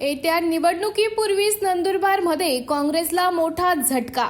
येत्या निवडणुकीपूर्वीच नंदुरबारमध्ये काँग्रेसला मोठा झटका.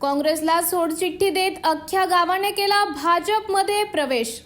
काँग्रेसला सोडचिठ्ठी देत अख्ख्या गावाने केला भाजपमध्ये प्रवेश.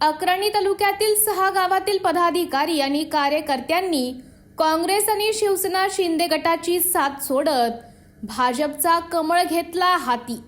अक्राणी तालुक्यातील सहा गावातील पदाधिकारी आणि कार्यकर्त्यांनी काँग्रेस आणि शिवसेना शिंदे गटाची साथ सोडत भाजपचा कमळ घेतला हाती.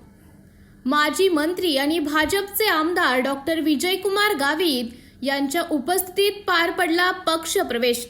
माजी मंत्री आणि भाजपचे आमदार डॉक्टर विजयकुमार गावित यांच्या उपस्थितीत पार पडला पक्ष प्रवेश.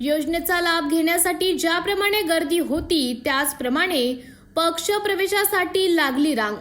योजनेचा लाभ घेण्यासाठी ज्याप्रमाणे गर्दी होती त्याचप्रमाणे पक्ष प्रवेशासाठी लागली रांग.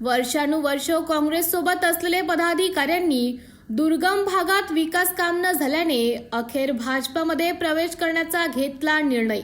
वर्षानुवर्ष काँग्रेससोबत असलेले पदाधिकाऱ्यांनी दुर्गम भागात विकास काम न झाल्याने अखेर भाजपामध्ये प्रवेश करण्याचा घेतला निर्णय.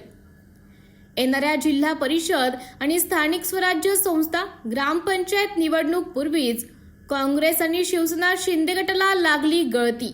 येणाऱ्या जिल्हा परिषद आणि स्थानिक स्वराज्य संस्था ग्रामपंचायत निवडणूक पूर्वीच काँग्रेस आणि शिवसेना शिंदे गटाला लागली गळती.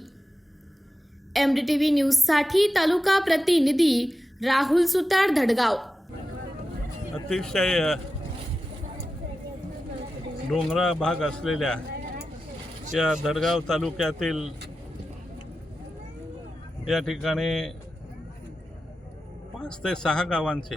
एमडीटीव्ही न्यूजसाठी तालुका प्रतिनिधी राहुल सुतार धडगाव. अतिशय डोंगराळ भाग असलेल्या या दडगाव तालुक्यातील या ठिकाणी पाच ते सहा गावांचे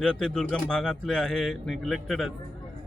जे ते दुर्गम भागातले आहे निग्लेक्टेड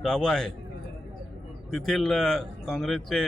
गावं आहे तेथील काँग्रेसचे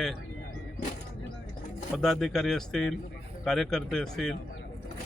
पदाधिकारी असतील कार्यकर्ते असतील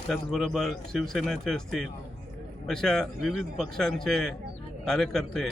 त्याचबरोबर शिवसेनेचे असतील अशा विविध पक्षांचे कार्यकर्ते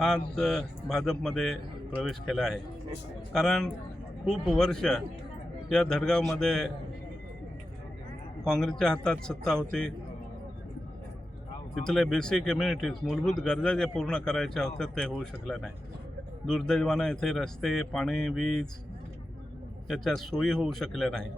आज भाजपमध्ये प्रवेश केला आहे. कारण खूप वर्ष या धडगावमध्ये काँग्रेसच्या हातात सत्ता होती. तिथले बेसिक कम्युनिटीज मूलभूत गरजा ज्या पूर्ण करायच्या होत्या ते होऊ शकल्या नाही दुर्दैवानं इथे रस्ते पाणी वीज याच्या सोयी होऊ शकल्या नाही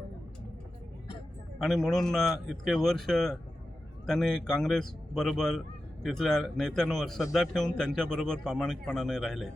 आणि म्हणून इतके वर्ष त्यांनी काँग्रेसबरोबर तिथल्या नेत्यांवर श्रद्धा ठेवून त्यांच्याबरोबर प्रामाणिकपणाने राहिले.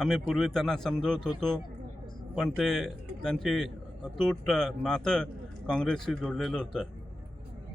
आम्ही पूर्वी त्यांना समजवत होतो पण ते त्यांची अतूट नातं काँग्रेसशी जोडलेलं होतं.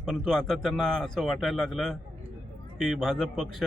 परंतु आता त्यांना असं वाटायला लागलं की भाजप पक्ष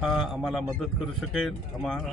हा आम्हाला मदत करू शकेल आम्हाला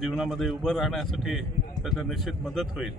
जीवनामध्ये उभं राहण्यासाठी त्याचा निश्चित मदत होईल.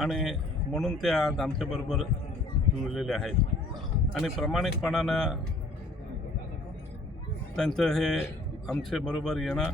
आणि म्हणून ते आज आमच्याबरोबर जुळलेले आहेत. आणि प्रामाणिकपणानं त्यांचं हे आमच्याबरोबर येणं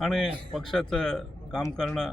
आणि पक्षाचं काम करणं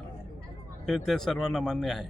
हे ते सर्वांना मान्य आहे.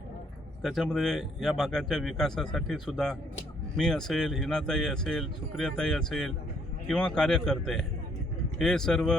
त्याच्यामध्ये या भागाच्या विकासासाठी सुद्धा मी असेल हिनाताई असेल सुप्रियाताई असेल किंवा कार्यकर्ते हे सर्व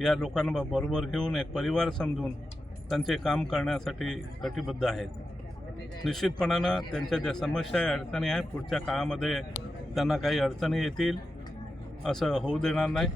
या लोकांबरोबर घेऊन एक परिवार समजून त्यांचे काम करण्यासाठी कटिबद्ध आहेत. निश्चितपणानं त्यांच्या ज्या समस्या आहे अडचणी आहेत पुढच्या काळामध्ये त्यांना काही अडचणी येतील असं होऊ देणार नाही.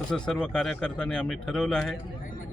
तसं सर्व कार्यकर्त्यांनी आम्ही ठरवलं आहे.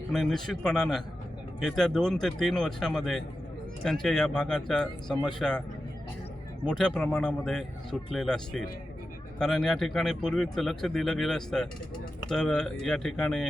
आणि निश्चितपणानं येत्या दोन ते तीन वर्षामध्ये त्यांच्या या भागाच्या समस्या मोठ्या प्रमाणामध्ये सुटलेल्या असतील. कारण या ठिकाणी पूर्वीच लक्ष दिलं गेलं असतं तर या ठिकाणी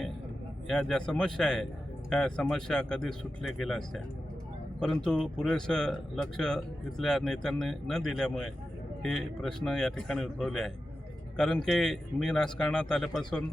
या ज्या समस्या आहेत त्या समस्या कधी सुटल्या गेल्या असत्या. परंतु पुरेसं लक्ष इथल्या नेत्यांनी न दिल्यामुळे हे प्रश्न या ठिकाणी उद्भवले आहे कारण की मी राजकारणात आल्यापासून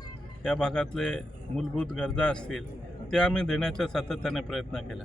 या भागातले मूलभूत गरजा असतील त्या आम्ही देण्याचा सातत्याने प्रयत्न केला.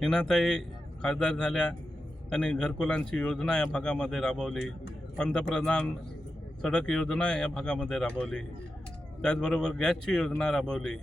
हिनाताई खासदार झाल्या त्यांनी घरकुलांची योजना या भागामध्ये राबवली पंतप्रधान सडक योजना या भागामध्ये राबवली त्याचबरोबर गॅसची योजना राबवली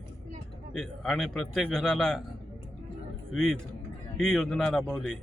आणि प्रत्येक घराला वीज ही योजना राबवली.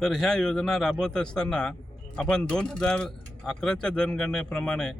तर ह्या योजना राबवत असताना आपण दोन हजार अकराच्या जनगणनेप्रमाणे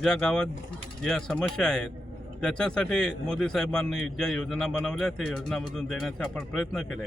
ज्या गावात ज्या समस्या आहेत त्याच्यासाठी मोदी साहेबांनी ज्या योजना बनवल्या त्या योजनामधून देण्याचे आपण प्रयत्न केले.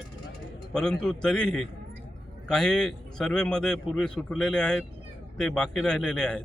परंतु तरीही काही सर्वेमध्ये पूर्वी सुटलेले आहेत ते बाकी राहिलेले आहेत.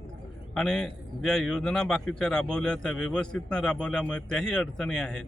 आणि ज्या योजना बाकीच्या राबवल्या त्या व्यवस्थित न राबवल्यामुळे त्याही अडचणी आहेत.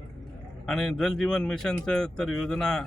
आणि जलजीवन मिशनचं तर योजना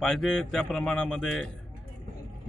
पाहिजे त्या प्रमाणामध्ये.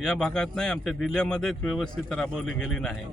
या भागात नाही आमच्या जिल्ह्यामध्येच व्यवस्थित राबवली गेली नाही.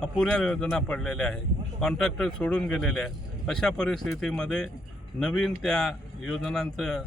अपुऱ्या योजना पडलेल्या आहेत. कॉन्ट्रॅक्टर सोडून गेलेले आहेत. अशा परिस्थितीमध्ये नवीन त्या योजनांचं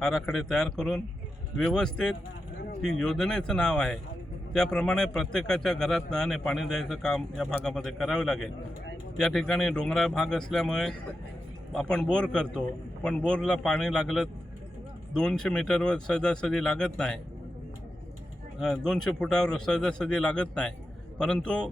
आराखडे तयार करून व्यवस्थित ती योजनेचं नाव आहे. त्याप्रमाणे प्रत्येकाच्या घरात नळाने पाणी द्यायचं काम या भागामध्ये करावं लागेल. त्या ठिकाणी डोंगराळ भाग असल्यामुळे आपण बोर करतो पण बोरला पाणी लागलं दोनशे मीटरवर सहजासहजी लागत नाही. दोनशे फुटावर सहजासहजी लागत नाही. परंतु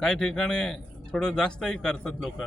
काही ठिकाणी थोडं जास्तही करतात लोक.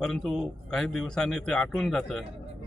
परंतु काही दिवसांनी ते आटून जातं.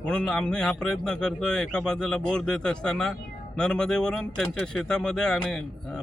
म्हणून आम्ही हा प्रयत्न करतो एका बाजूला बोर देत असताना नर्मदेवरून त्यांच्या शेतामध्ये आणि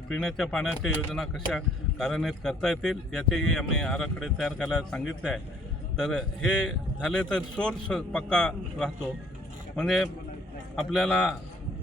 पिण्याच्या पाण्याच्या योजना कशा कार्यान्वित करता येतील याचेही आम्ही आराखडे तयार करायला सांगितले आहे. तर हे झाले तर सोर्स पक्का राहतो. म्हणजे आपल्याला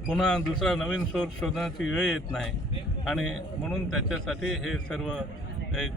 पुन्हा दुसरा नवीन सोर्स शोधण्याची वेळ येत नाही. आणि म्हणून त्याच्यासाठी हे सर्व एक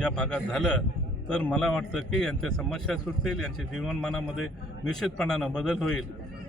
या भागात झालं तर मला वाटतं की यांच्या समस्या सुटतील यांच्या जीवनमानामध्ये निश्चितपणानं बदल होईल.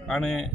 आणि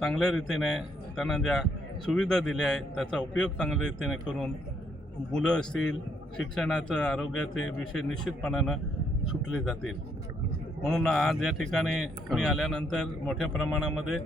चांगल्या रीतीने त्यांना ज्या सुविधा दिल्या आहेत त्याचा उपयोग चांगल्या रीतीने करून मुलं असतील शिक्षणाचं आरोग्याचे विषय निश्चितपणानं सुटले जातील. म्हणून आज या ठिकाणी मी आल्यानंतर मोठ्या प्रमाणामध्ये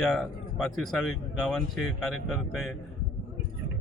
या पाचवीसावी गावांचे कार्यकर्ते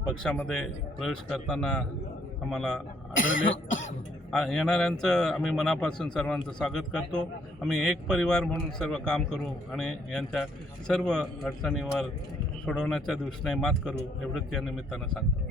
पक्षामध्ये प्रवेश करताना आम्हाला आढळले. येणाऱ्यांचं आम्ही मनापासून सर्वांचं स्वागत करतो. आम्ही एक परिवार म्हणून सर्व काम करू आणि यांच्या सर्व अडचणीवर सोडवण्याच्या दृष्टीने मात करू एवढंच या निमित्तानं सांगतो.